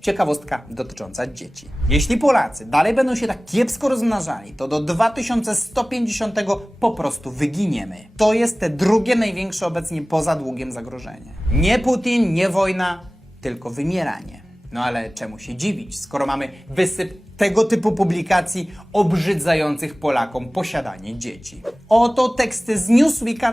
Ciekawostka dotycząca dzieci. Jeśli Polacy dalej będą się tak kiepsko rozmnażali, to do 2150 po prostu wyginiemy. To jest te drugie największe obecnie poza długiem zagrożenie. Nie Putin, nie wojna, tylko wymieranie. No ale czemu się dziwić, skoro mamy wysyp tego typu publikacji obrzydzających Polakom posiadanie dzieci. Oto teksty z Newsweeka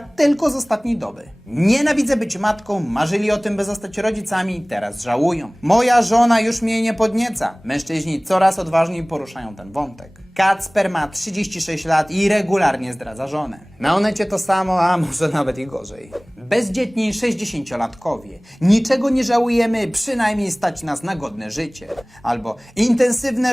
tylko z ostatniej doby. Nienawidzę być matką, marzyli o tym, by zostać rodzicami, teraz żałują. Moja żona już mnie nie podnieca. Mężczyźni coraz odważniej poruszają ten wątek. Kacper ma 36 lat i regularnie zdradza żonę. Na Onecie to samo, a może nawet i gorzej. Bezdzietni 60-latkowie. Niczego nie żałujemy, przynajmniej stać nas na godne życie. Albo intensywne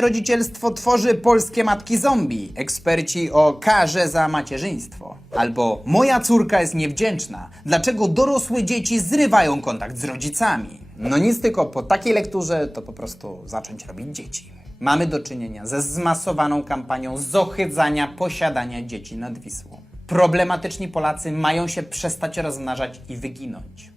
rodzicielstwo tworzy polskie matki zombie. Eksperci o karze za macierzyństwo. Albo moja córka jest niewdzięczna. Dlaczego dorosłe dzieci zrywają kontakt z rodzicami? No nic tylko po takiej lekturze to po prostu zacząć robić dzieci. Mamy do czynienia ze zmasowaną kampanią zohydzania posiadania dzieci nad Wisłą. Problematyczni Polacy mają się przestać rozmnażać i wyginąć.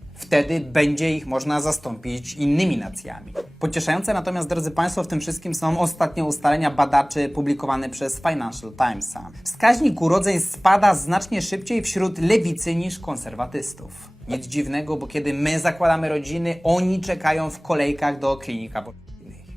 Wtedy będzie ich można zastąpić innymi nacjami. Pocieszające natomiast, drodzy Państwo, w tym wszystkim są ostatnie ustalenia badaczy publikowane przez Financial Timesa. Wskaźnik urodzeń spada znacznie szybciej wśród lewicy niż konserwatystów. Nic dziwnego, bo kiedy my zakładamy rodziny, oni czekają w kolejkach do klinik aborcyjnych.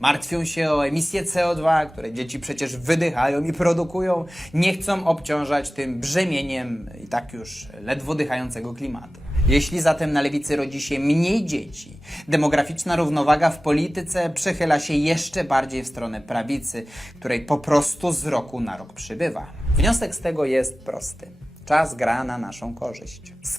Martwią się o emisję CO2, które dzieci przecież wydychają i produkują. Nie chcą obciążać tym brzemieniem i tak już ledwo dychającego klimatu. Jeśli zatem na lewicy rodzi się mniej dzieci, demograficzna równowaga w polityce przechyla się jeszcze bardziej w stronę prawicy, której po prostu z roku na rok przybywa. Wniosek z tego jest prosty. Czas gra na naszą korzyść. Z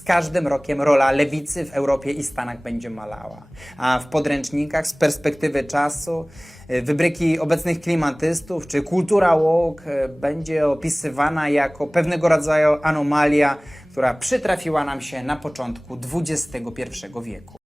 każdym rokiem rola lewicy w Europie i Stanach będzie malała, a w podręcznikach z perspektywy czasu y, wybryki obecnych klimatystów czy kultura woke y, będzie opisywana jako pewnego rodzaju anomalia, która przytrafiła nam się na początku XXI wieku.